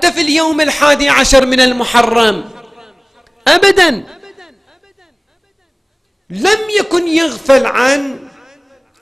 حتى في اليوم الحادي عشر من المحرم. أبدا. لم يكن يغفل عن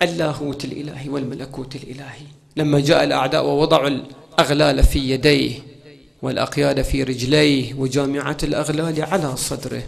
اللاهوت الإلهي والملكوت الإلهي. لما جاء الأعداء ووضعوا الأغلال في يديه والأقياد في رجليه وجامعة الأغلال على صدره.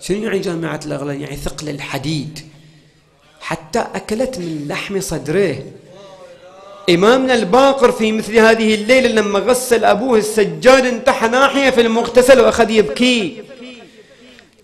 شنو يعني جامعة الأغلال؟ يعني ثقل الحديد. حتى أكلت من لحم صدره. إمامنا الباقر في مثل هذه الليلة لما غسل أبوه السجاد انتحى ناحية في المغتسل وأخذ يبكي.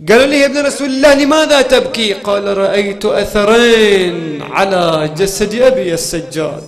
قالوا لي يا ابن رسول الله لماذا تبكي؟ قال رأيت أثرين على جسد أبي السجاد.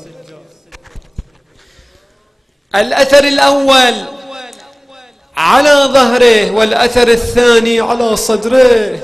الأثر الأول على ظهره والأثر الثاني على صدره.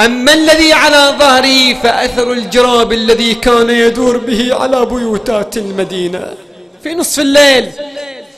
أما الذي على ظهري فأثر الجراب الذي كان يدور به على بيوتات المدينة. في نصف الليل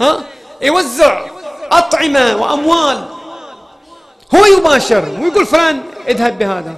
ها؟ يوزع أطعمة وأموال. هو يباشر ويقول فلان اذهب بهذا.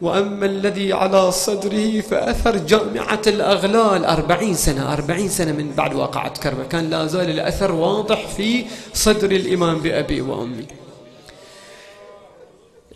وأما الذي على صدره فأثر جامعة الأغلال. أربعين سنة أربعين سنة من بعد وقعت كربلاء. كان لا زال الأثر واضح في صدر الإمام بأبي وأمي.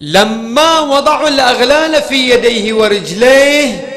لما وضعوا الأغلال في يديه ورجليه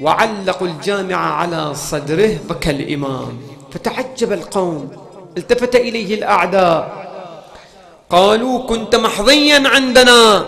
وعلقوا الجامعة على صدره بكى الإمام. فتعجب القوم. التفت إليه الأعداء. قالوا كنت محظيا عندنا.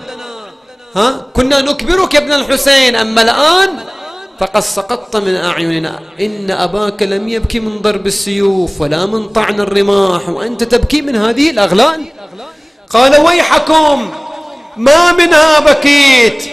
ها؟ كنا نكبرك يا ابن الحسين. أما الآن فقد سقطت من أعيننا. إن أباك لم يبكي من ضرب السيوف ولا من طعن الرماح. وأنت تبكي من هذه الأغلال. قال ويحكم. ما منها بكيت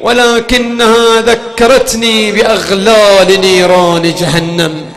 ولكنها ذكرتني بأغلال نيران جهنم.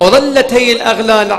وظلت هي الأغلال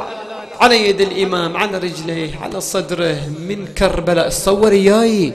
على يد الإمام على رجليه على صدره من كربلاء. تصور ياي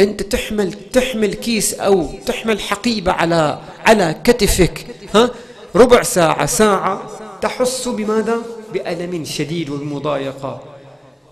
أنت تحمل تحمل كيس أو تحمل حقيبة على على كتفك ها؟ ربع ساعة ساعة تحس بماذا؟ بألم شديد وبمضايقة.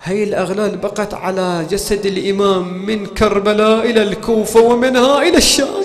هي الأغلال بقت على جسد الإمام من كربلاء إلى الكوفة ومنها إلى الشام.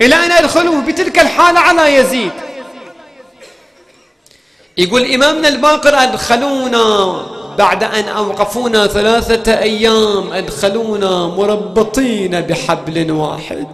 إلى أن أدخلوا بتلك الحالة على يزيد. يقول إمامنا الباقر أدخلونا بعد أن أوقفونا ثلاثة أيام. أدخلونا مربطين بحبل واحد.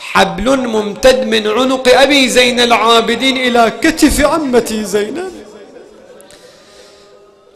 حبل ممتد من عنق أبي زين العابدين إلى كتف عمتي زينب.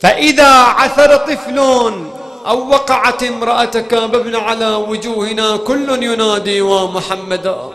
فإذا عثر طفل أو وقعت امرأة كاببن على وجوهنا كل ينادي ومحمدا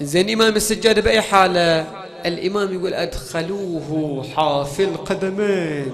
زين إمام السجادة بأي حالة الإمام يقول أدخلوه حافي القدمين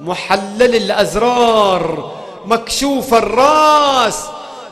محلل الأزرار مكشوف الرأس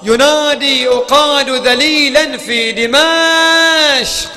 ينادي أقاد ذليلا في دمشق.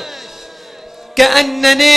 كأنني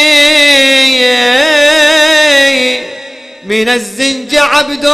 من الزنج عبد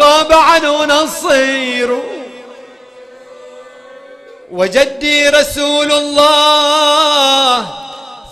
غاب عنه نصير. وجدي رسول الله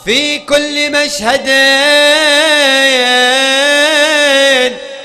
في كل مشهد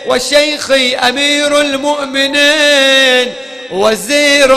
وشيخي أمير المؤمنين وزير.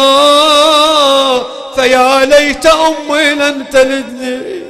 فيا ليت أمي لم تلدني.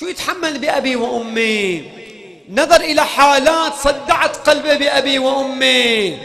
شو يتحمل بأبي وأمي؟ نظر إلى حالات صدعت قلبه بأبي وأمي.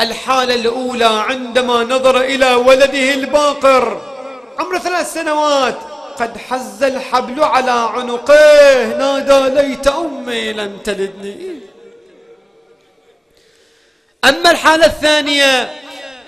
الحالة الأولى عندما نظر إلى ولده الباقر. عمره ثلاث سنوات. قد حز الحبل على عنقه نادى ليت أمي لم تلدني. أما الحالة الثانية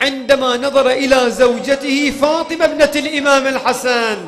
عندما نظر إلى زوجته فاطمة ابنة الإمام الحسن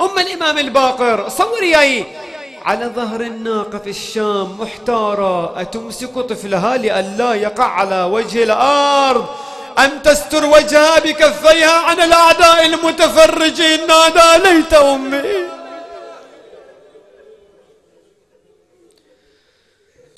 أم الإمام الباقر صوري ياي على ظهر الناقة في الشام محتارة أتمسك طفلها لئلا يقع على وجه الأرض؟ أم تستر وجهها بكفيها عن الأعداء المتفرجين. نادى ليت أمي.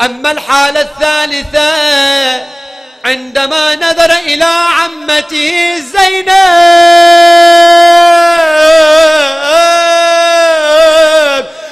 أما الحالة الثالثة عندما نظر إلى عمته زينب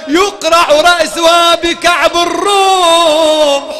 يقرع رأسها بكعب الروم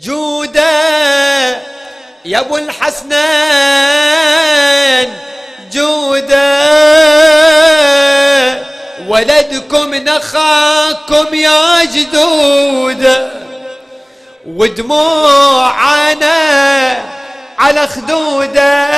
جودة يا أبو الحسنين جودة. ولدكم نخاكم يا جدودة ودموعنا على خدودة.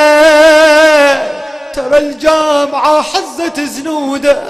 ترى الجامعة حزت زنودة.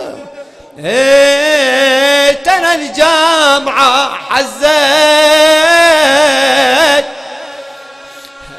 ترى الجامعة حزت.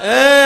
إيه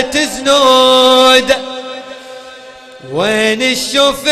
تزنود. وين الشفي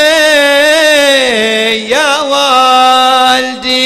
يا والدي؟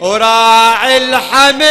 وراعي الحمي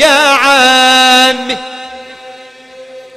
يا عمي.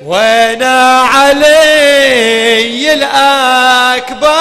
وأنا علي الأكبر؟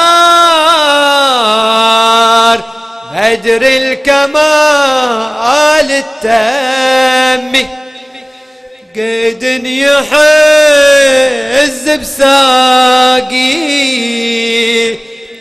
بدر الكمال التامي قيد يحز بساقي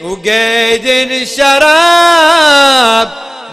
وقيد شراب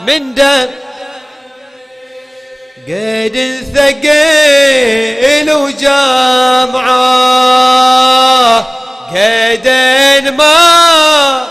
من دم. قيد ثقيل وجامعة. قيد ما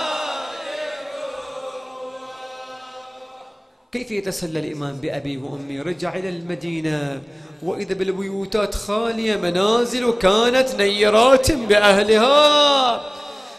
كيف يتسلى الإمام بأبي وأمي؟ رجع إلى المدينة. وإذا بالبيوتات خالية منازل كانت نيرات بأهلها.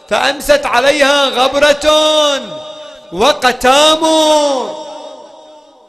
فأمست عليها غبرة وقتام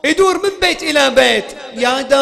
يدور من بيت إلى بيت. يا دار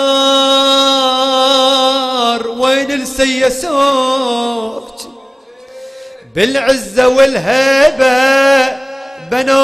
وين السيسات بالعزة والهيبة بنات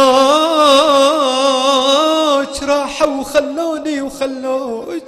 راحوا وخلوني وخلوك.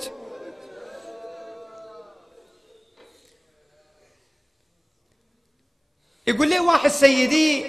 يقول لي واحد سيدي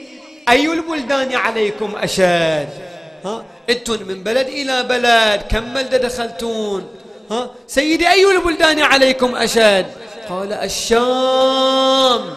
أي البلدان عليكم أشد؟ ها؟ أنتم من بلد إلى بلد كم بلدة دخلتون؟ ها؟ سيدي أي البلدان عليكم أشد؟ قال الشام.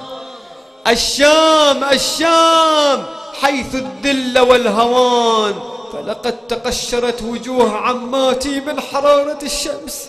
الشام الشام حيث الذل والهوان. فلقد تقشرت وجوه عماتي من حرارة الشمس.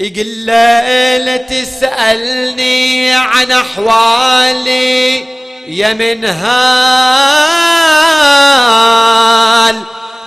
يقول لا تسألني عن أحوالي. يا منهال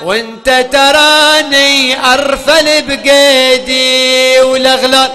وانت تراني أرفل بقيدي ولغلط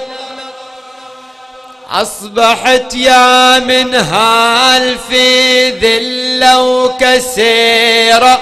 أصبحت يا منهال في ذلة وكسيرة.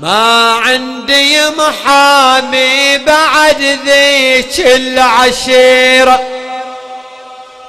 ما عندي محامي بعد ذيك العشيرة.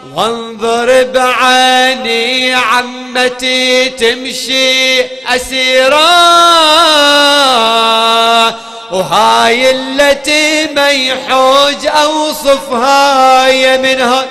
وانظر بعيني عمتي تمشي أسيرة وهاي التي ما يحوج أوصفها يا منها.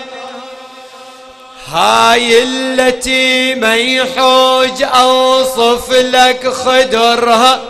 هاي التي ما يحوج أوصف لك خدرها.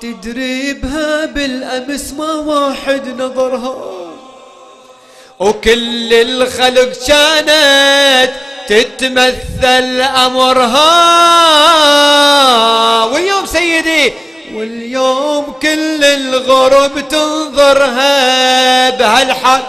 تدري بها بالأمس ما واحد نظرها. وكل الخلق كانت تتمثل أمرها. واليوم سيدي واليوم كل الغرب تنظرها بهالحال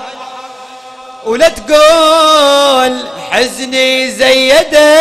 ولا تقول حزني زيدة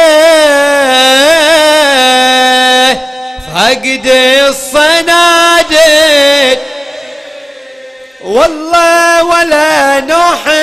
فقد الصنادل والله ولا نوحي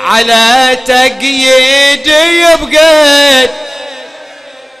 على تقييد يبقى.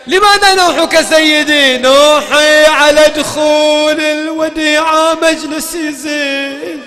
لماذا نوحك سيدي؟ نوحي على دخول الوديعة مجلس يزيد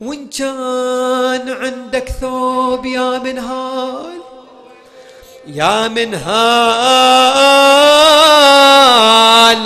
وإن كان عندك ثوب يا منهال يا منهال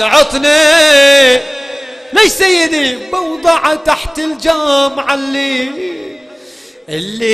عطني. ليش سيدي؟ بوضع تحت الجامعة اللي اللي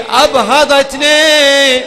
أبهضتني.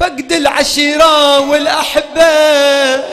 فقد العشيرة والأحبة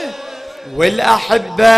والأحبة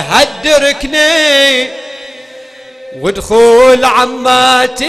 هدركني. ودخول عماتي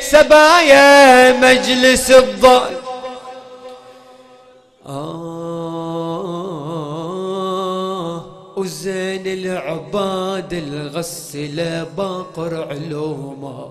سبايا مجلس الضال آه وزين العباد الغسلة باقر علومه.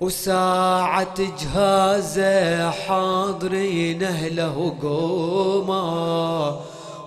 وساعة جهازه حاضرين أهله قوما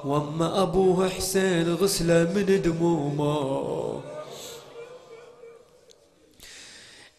وأما ابوه حسين غسله من دمومه.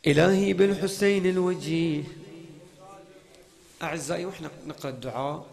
إلهي بالحسين الوجيه. أعزائي وإحنا نقرأ الدعاء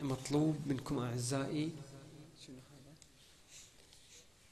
مطلوب منكم أعزائي.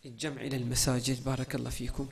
الجمع إلى المساجد بارك الله فيكم.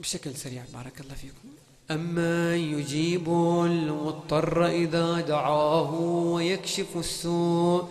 بشكل سريع بارك الله فيكم. أما يجيب المضطر إذا دعاه ويكشف السوء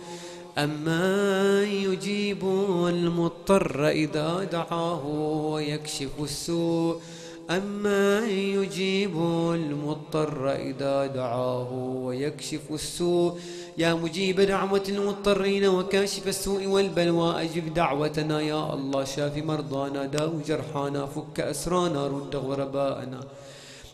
أما يجيب المضطر إذا دعاه ويكشف السوء أما يجيب المضطر إذا دعاه ويكشف السوء. يا مجيب دعوة المضطرين وكاشف السوء والبلوى أجب دعوتنا يا الله. شاف مرضانا داو جرحانا فك أسرانا رد غرباءنا.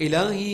إلهي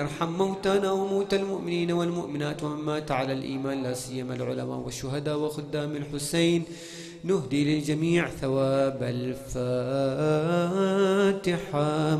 ارحم موتانا وموتى المؤمنين والمؤمنات ومن مات على الإيمان لا سيما العلماء والشهداء وخدام الحسين. نهدي للجميع ثواب الفاتحة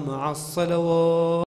مع الصلوات.